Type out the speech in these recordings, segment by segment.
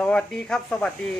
สวัสดีครับ สวัสดี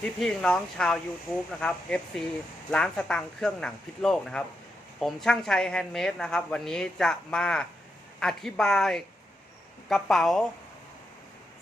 พี่พี่น้องชาว YouTube นะครับ FC ร้านสตังค์เครื่องหนังพิษโลกนะครับ ผมช่างชัยแฮนด์เมดนะครับ วันนี้จะมาอธิบายกระเป๋า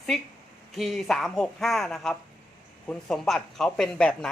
ซิก P365 นะครับ คุณสมบัติเขาเป็นแบบไหน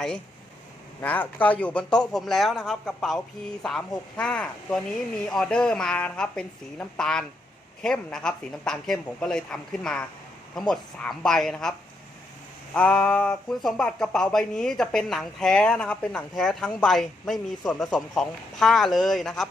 นะก็อยู่บนโต๊ะผมแล้วนะครับ กระเป๋า P365 ตัวนี้มีออเดอร์มานะครับ เป็นสีน้ำตาลเข้มนะครับ สีน้ำตาลเข้มผมก็เลยทำขึ้นมาทั้งหมด 3 ใบนะครับ คุณสมบัติกระเป๋าใบนี้จะเป็นหนังแท้นะครับ เป็นหนังแท้ทั้งใบไม่มีส่วนผสมของผ้าเลยนะครับ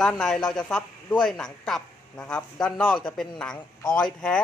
ด้านในเราจะซับด้วยหนังกลับนะครับ ด้านนอกจะเป็นหนังออยแท้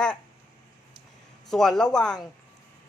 ส่วนระหว่าง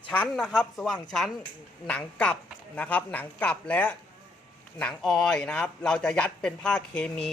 ชั้นนะครับระหว่างชั้นหนังกลับนะครับ หนังกลับและหนังออยนะครับ เราจะยัดเป็นผ้าเคมี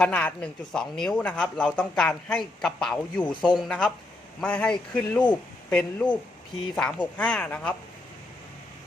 ขนาด 1.2 นิ้วนะครับ เราต้องการให้กระเป๋าอยู่ทรงนะครับ ไม่ให้ขึ้นรูปเป็นรูป P365 นะครับ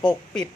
ปกปิด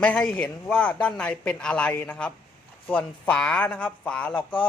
ไม่ให้เห็นว่าด้านในเป็นอะไรนะครับ ส่วนฝานะครับ ฝาเราก็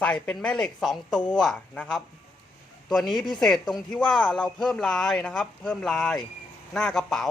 ใส่เป็นแม่เหล็ก 2 ตัวนะครับ ตัวนี้พิเศษตรงที่ว่าเราเพิ่มลายนะครับ เพิ่มลายหน้ากระเป๋า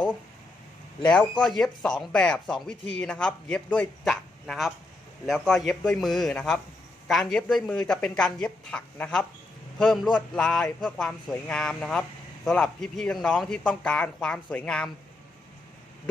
แล้วก็เย็บ 2 แบบ 2 วิธีนะครับ เย็บด้วยจักรนะครับ แล้วก็เย็บด้วยมือนะครับ การเย็บด้วยมือจะเป็นการเย็บถักนะครับ เพิ่มลวดลายเพื่อความสวยงามนะครับ สำหรับพี่ๆน้องๆที่ต้องการความสวยงาม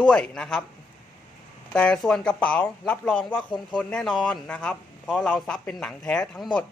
ด้วยนะครับ แต่ส่วนกระเป๋ารับรองว่าคงทนแน่นอนนะครับ เพราะเราซับเป็นหนังแท้ทั้งหมด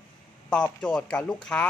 ตอบโจทย์กับลูกค้า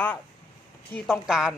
ที่ต้องการ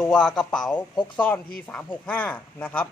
ตัวกระเป๋าพกซ่อน P365 นะครับ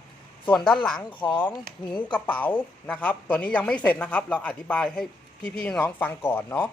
ส่วนด้านหลังของหูกระเป๋านะครับ ตัวนี้ยังไม่เสร็จนะครับ เราอธิบายให้พี่ๆน้องฟังก่อนเนาะ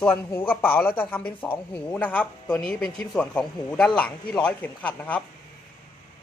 ส่วนหูกระเป๋าเราจะทำเป็น 2 หูนะครับ ตัวนี้เป็นชิ้นส่วนของหูด้านหลังที่ร้อยเข็มขัดนะครับ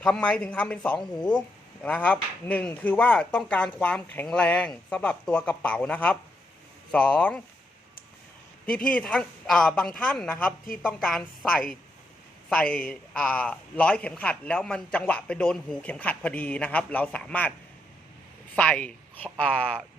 ทำไมถึงทำเป็น 2 หูนะครับหนึ่งคือว่าต้องการความแข็งแรงสำหรับตัวกระเป๋านะครับสองพี่ๆทั้งบางท่านนะครับที่ต้องการใส่ใส่ร้อยเข็มขัด แล้วมันจังหวะไปโดนหูเข็มขัดพอดีนะครับ เราสามารถใส่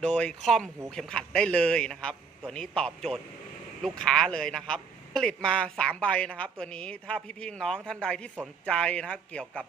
โดยค่อมหูเข็มขัดได้เลยนะครับ ตัวนี้ตอบโจทย์ ลูกค้าเลยนะครับ ผลิตมา 3 ใบนะครับ ตัวนี้ถ้าพี่ๆน้องท่านใดที่สนใจนะครับ เกี่ยวกับ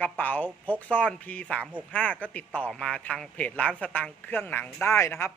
กระเป๋าพกซ่อน P365 ก็ติดต่อมาทางเพจร้านสตังค์เครื่องหนังได้นะครับ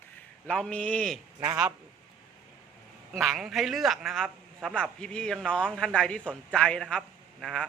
เรามีนะครับ หนังให้เลือกนะครับสำหรับพี่ๆน้องๆท่านใดที่สนใจนะครับนะฮะ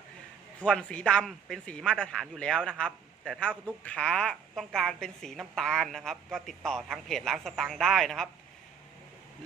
ส่วนสีดำเป็นสีมาตรฐานอยู่แล้วนะครับ แต่ถ้าลูกค้าต้องการเป็นสีน้ำตาลนะครับ ก็ติดต่อทางเพจร้านสตังค์ได้นะครับ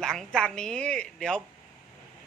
หลังจากนี้เดี๋ยว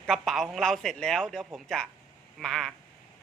กระเป๋าของเราเสร็จแล้ว เดี๋ยวผมจะมา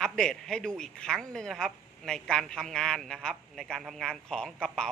อัปเดตให้ดูอีกครั้งหนึ่งนะครับ ในการทำงานนะครับ ในการทำงานของกระเป๋า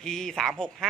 P365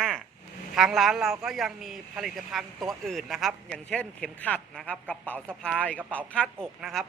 ทางร้านเราก็ยังมีผลิตภัณฑ์ตัวอื่นนะครับ อย่างเช่นเข็มขัดนะครับ กระเป๋าสะพายกระเป๋าคาดอกนะครับ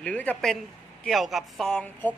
หรือจะเป็นเกี่ยวกับซองพก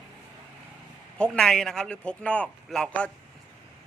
พกในนะครับ หรือพกนอกเราก็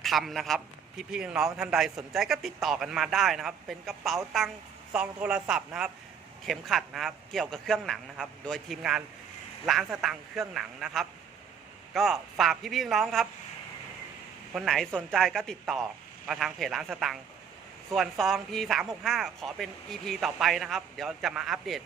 ทำนะครับ พี่ๆน้องๆท่านใดสนใจก็ติดต่อกันมาได้นะครับ เป็นกระเป๋าตังค์ซองโทรศัพท์นะครับ เข็มขัดนะครับ เกี่ยวกับเครื่องหนังนะครับ โดยทีมงานร้านสตังค์เครื่องหนังนะครับ ก็ฝากพี่ๆน้องครับ คนไหนสนใจก็ติดต่อมาทางเพจร้านสตังค์ส่วนซอง P365 ขอเป็น EP ต่อไปนะครับ เดี๋ยวจะมาอัปเดต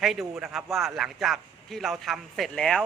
ให้ดูนะครับว่าหลังจากที่เราทำเสร็จแล้ว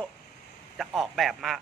จะออกแบบมา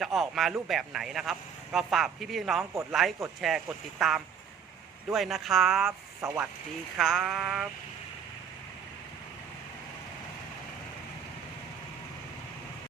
จะออกมารูปแบบไหนนะครับ ก็ฝากพี่ๆน้องกดไลค์กดแชร์กดติดตามด้วยนะครับ สวัสดีครับ